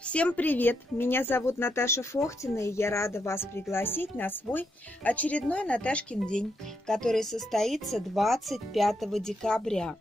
Всем привет! Меня зовут Наташа Фохтина, и я рада вас пригласить на свой очередной Наташкин день, который состоится 25 декабря.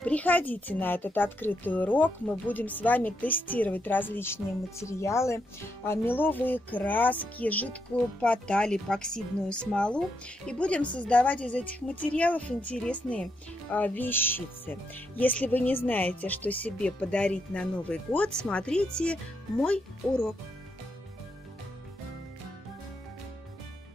Приходите на этот открытый урок, мы будем с вами тестировать различные материалы, а, меловые краски, жидкую поталь, эпоксидную смолу и будем создавать из этих материалов интересные а, вещицы. Если вы не знаете, что себе подарить на Новый год, смотрите мой урок.